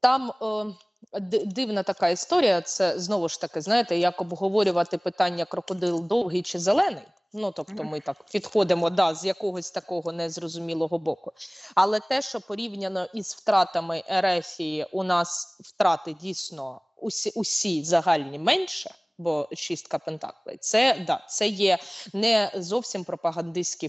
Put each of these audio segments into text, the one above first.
Там е, дивна така історія. Це знову ж таки, знаєте, як обговорювати питання крокодил довгий чи зелений. Ну, тобто, ми так підходимо да, з якогось такого незрозумілого боку. Але те, що порівняно із втратами Ерефії, у нас втрати дійсно усі, усі загальні менше, бо шістка пентаклей, це да, це є не зовсім пропагандистський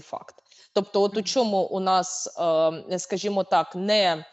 факт. Тобто, от у чому у нас, е, скажімо так, не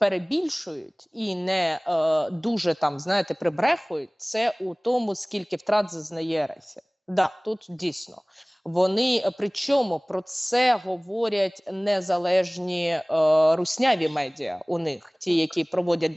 перебільшують і не е, дуже там, знаєте, прибрехують, це у тому, скільки втрат зазнає Ерефія. Да, тут дійсно. Вони е, причому про це говорять незалежні е, русняві медіа у них, ті, які проводять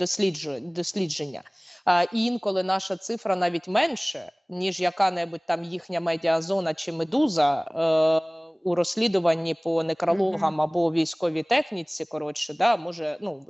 дослідження. А інколи наша цифра навіть менше, ніж яка-небудь там їхня медіазона чи медуза е, у розслідуванні по некрологам Мгм. або військовій техніці. Коротше, да, може ну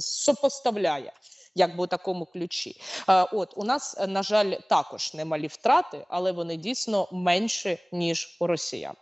сопоставляє. Як би у такому ключі, Е, от у нас е, на жаль також немалі втрати, але вони дійсно менші ніж у росіян.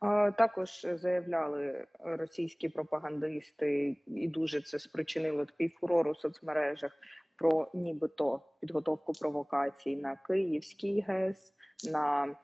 А, Також заявляли російські пропагандисти, і дуже це спричинило такий фурор у соцмережах про нібито підготовку провокацій на Київський ГЕС, на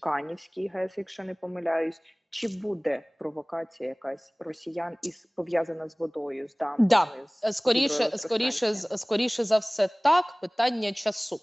Канівський ГЕС, якщо не помиляюсь. Чи буде провокація якась росіян із пов'язана з водою, з дамбами? Да, з Е, Скоріше, скоріше, з- скоріше за все, так питання часу.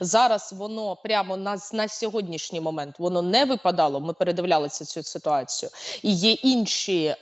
Зараз воно прямо на, на сьогоднішній момент воно не випадало. Ми передивлялися цю ситуацію. І є інші е,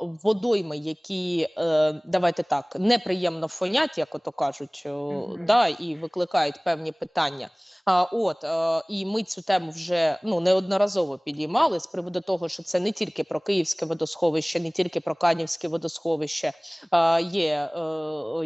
водойми, які е, давайте так неприємно фонять, як ото кажуть, е, Мгм. да, і викликають певні питання. А, от е, і ми цю тему вже ну неодноразово підіймали з приводу того, що це не тільки про київське водосховище, не тільки про канівське водосховище. Є е,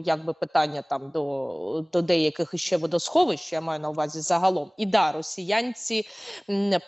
якби питання там до, до деяких іще водосховищ. Я маю на увазі загалом. І да, росіянці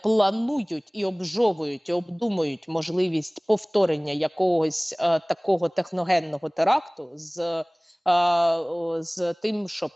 планують і обжовують, і обдумують можливість повторення якогось е, такого техногенного теракту з. Е, З тим, щоб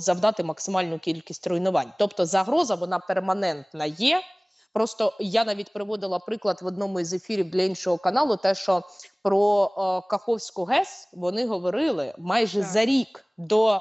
завдати максимальну кількість руйнувань, тобто загроза вона перманентна є. Просто я навіть приводила приклад в одному із ефірів для іншого каналу, те, що про е, Каховську ГЕС вони говорили майже Так. за рік до е,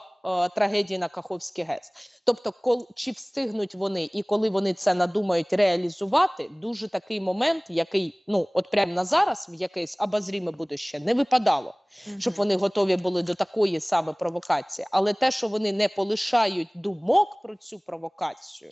трагедії на Каховській ГЕС. Тобто, кол, чи встигнуть вони, і коли вони це надумають реалізувати, дуже такий момент, який ну от прямо на зараз, в якесь обозріме будуще, не випадало щоб вони готові були до такої саме провокації. Але те, що вони не полишають думок про цю провокацію,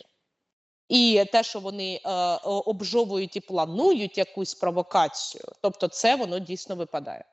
і те, що вони е, обжовують і планують якусь провокацію, тобто це воно дійсно випадає.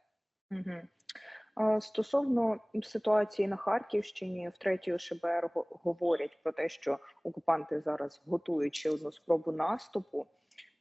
Мгм. А, Стосовно ситуації на Харківщині, в третій ОШБР говорять про те, що окупанти зараз готують ще одну спробу наступу.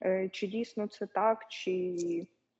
Е, Чи дійсно це так, чи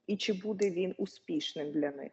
і чи буде він успішним для них?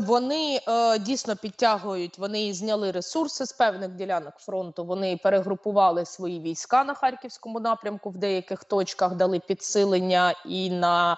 Вони е, дійсно підтягують. Вони зняли ресурси з певних ділянок фронту. Вони перегрупували свої війська на харківському напрямку в деяких точках, дали підсилення і на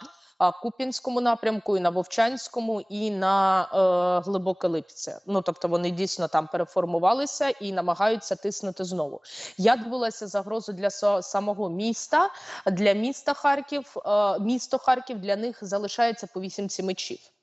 Куп'янському напрямку, і на Вовчанському, і на е, Глибоке Липці. Ну тобто вони дійсно там переформувалися і намагаються тиснути знову. Я дивилася загрозу для самого міста. Для міста Харків, е, місто Харків для них залишається по вісімці мечів.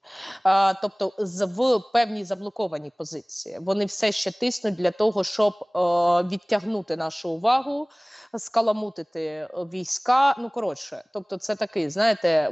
Тобто в певній заблокованій позиції вони все ще тиснуть для того, щоб е, відтягнути нашу увагу, скаламутити е, війська. Ну коротше, тобто, це такий, знаєте,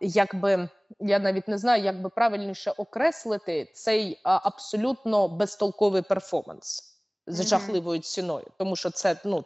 якби я навіть не знаю, як би правильніше окреслити цей а, абсолютно безтолковий перформанс з жахливою ціною, тому що це ну.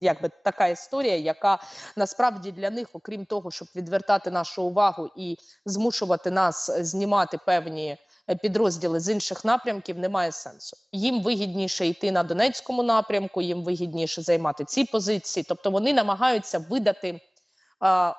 Якби така історія, яка насправді для них, окрім того, щоб відвертати нашу увагу і змушувати нас знімати певні е, підрозділи з інших напрямків, немає сенсу. Їм вигідніше йти на Донецькому напрямку, їм вигідніше займати ці позиції. Тобто вони намагаються видати.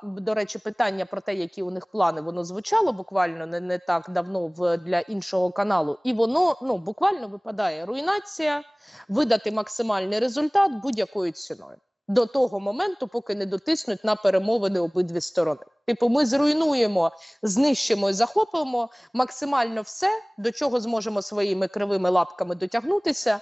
До речі, питання про те, які у них плани, воно звучало буквально не, не так давно в для іншого каналу, і воно ну буквально випадає. Руйнація, видати максимальний результат будь-якою ціною. До того моменту, поки не дотиснуть на перемовини обидві сторони. Типу, ми зруйнуємо, знищимо і захопимо максимально все, до чого зможемо своїми кривими лапками дотягнутися,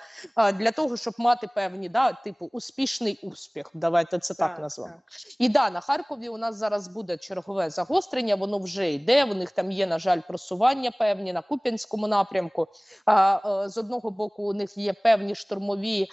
для того, щоб мати певні, да, типу, успішний успіх. Давайте це так, назвемо. І да, на Харкові у нас зараз буде чергове загострення, воно вже йде. У них там є, на жаль, просування певні на Куп'янському напрямку. А, е, з одного боку, у них є певні штурмові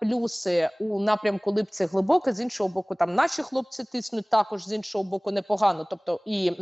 плюси у напрямку Липці глибоке, з іншого боку, там наші хлопці тиснуть також з іншого боку непогано. Тобто і.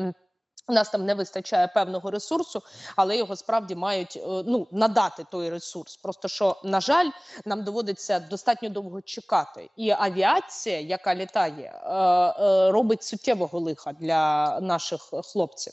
у нас там не вистачає певного ресурсу, але його справді мають е, ну надати той ресурс. Просто що на жаль, нам доводиться достатньо довго чекати, і авіація, яка літає, е, е, робить суттєвого лиха для наших хлопців.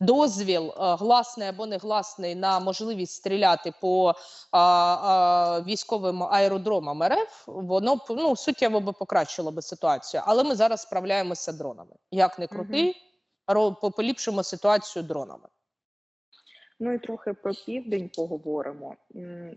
Дозвіл е, гласний або негласний на можливість стріляти по а, а, військовим аеродромам РФ, воно ну суттєво би покращило би ситуацію. Але ми зараз справляємося дронами. Як не крути, ро- по- поліпшимо ситуацію дронами. Ну і трохи про південь поговоримо.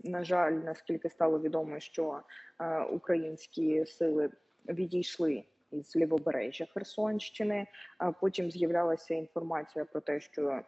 На жаль, наскільки стало відомо, що е, українські сили відійшли із лівобережжя Херсонщини. Потім з'являлася інформація про те, що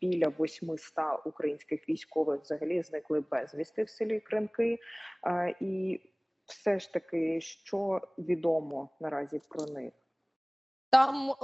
біля 800 українських військових взагалі зникли безвісти в селі Кринки. І все ж таки, що відомо наразі про них? Там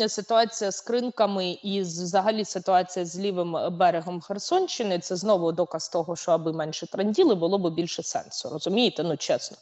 е, ситуація з кринками і взагалі ситуація з лівим берегом Херсонщини. Це знову доказ того, що аби менше транділи, було б більше сенсу. Розумієте? Ну чесно.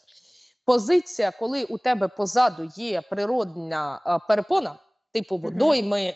Позиція, коли у тебе позаду є природна е, перепона, типу водойми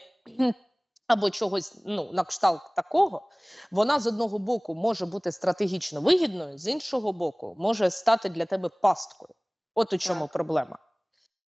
або чогось ну, на кшталт такого, вона з одного боку може бути стратегічно вигідною, з іншого боку, може стати для тебе пасткою. От у чому Так. проблема.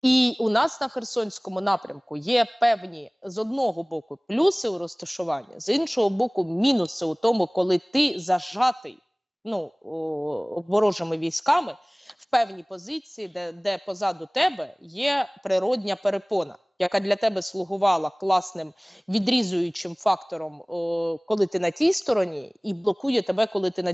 І у нас на Херсонському напрямку є певні з одного боку плюси у розташуванні, з іншого боку, мінуси у тому, коли ти зажатий ну, о, ворожими військами в певній позиції, де, де позаду тебе є природня перепона, яка для тебе слугувала класним відрізуючим фактором, о, коли ти на тій стороні, і блокує тебе, коли ти на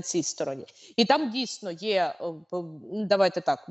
цій стороні. І там дійсно є давайте так,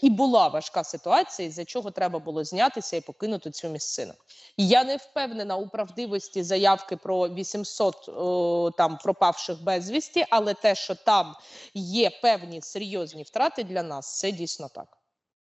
і була важка ситуація, із-за чого треба було знятися і покинути цю місцину. Я не впевнена у правдивості заявки про 800 о, там пропавших безвісті, але те, що там є певні серйозні втрати для нас, це дійсно так.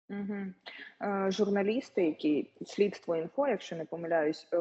Угу. Е, журналісти, які слідство інфо, якщо не помиляюсь, е,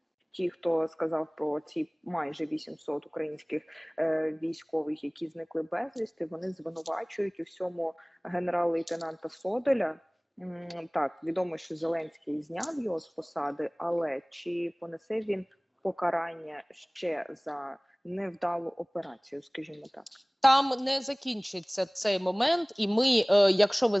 ті, хто сказав про ці майже 800 українських е, військових, які зникли безвісти, вони звинувачують у всьому генерал-лейтенанта Содоля. М, Так, відомо, що Зеленський зняв його з посади, але чи понесе він покарання ще за невдалу операцію, скажімо так? Там не закінчиться цей момент, і ми, е, якщо ви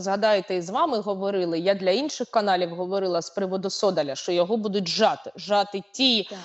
згадаєте, і з вами говорили, я для інших каналів говорила з приводу Содаля, що його будуть жати, жати ті Так.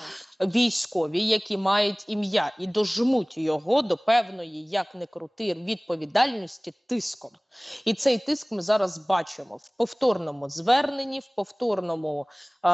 військові, які мають ім'я, і дожмуть його до певної, як не крути, відповідальності тиском. І цей тиск ми зараз бачимо в повторному зверненні, в повторному е,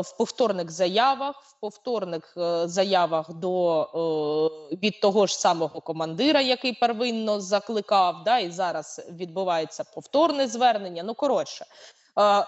в повторних заявах, в повторних е, заявах до е, від того ж самого командира, який первинно закликав, да, і зараз відбувається повторне звернення. Ну коротше. Е,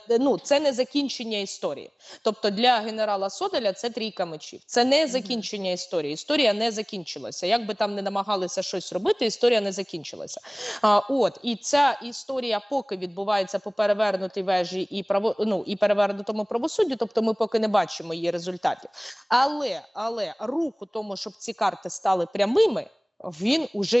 е, Ну, це не закінчення історії. Тобто для генерала Соделя це трійка мечів. Це не закінчення історії. Історія не закінчилася. Як би там не намагалися щось робити, історія не закінчилася. А, от і ця історія поки відбувається по перевернутій вежі і право ну і перевернутому правосуддю. Тобто, ми поки не бачимо її результатів. Але але рух у тому, щоб ці карти стали прямими, він уже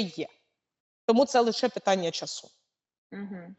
є. Тому це лише питання часу. Угу.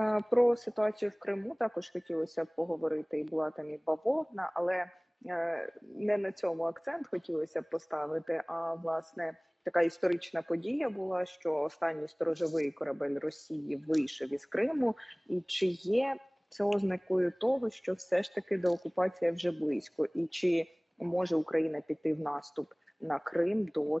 Про ситуацію в Криму також хотілося б поговорити, і була там і бавовна, але е, не на цьому акцент хотілося б поставити. А власне така історична подія була, що останній сторожовий корабель Росії вийшов із Криму, і чи є це ознакою того, що все ж таки деокупація вже близько, і чи може Україна піти в наступ на Крим до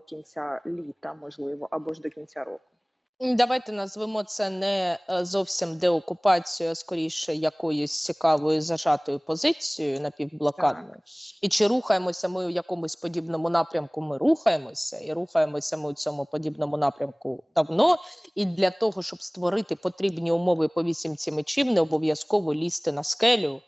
кінця літа, можливо, або ж до кінця року? Давайте назвемо це не е, зовсім деокупацією, а скоріше якоюсь цікавою зажатою позицією напівблокадною. І чи рухаємося ми у якомусь подібному напрямку? Ми рухаємося, і рухаємося ми у цьому подібному напрямку давно. І для того, щоб створити потрібні умови по вісімці мечів, не обов'язково лізти на скелю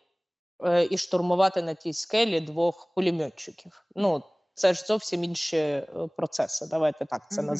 е, і штурмувати на тій скелі двох пулеметчиків. Ну це ж зовсім інші е, процеси. Давайте так це Мгм.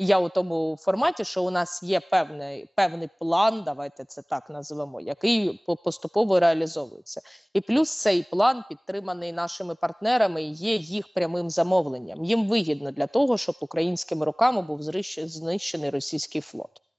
Я у тому форматі, що у нас є певний певний план, давайте це так назвемо, який поступово реалізовується. І плюс цей план підтриманий нашими партнерами, є їх прямим замовленням. Їм вигідно для того, щоб українськими руками був знищений російський флот.